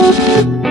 Música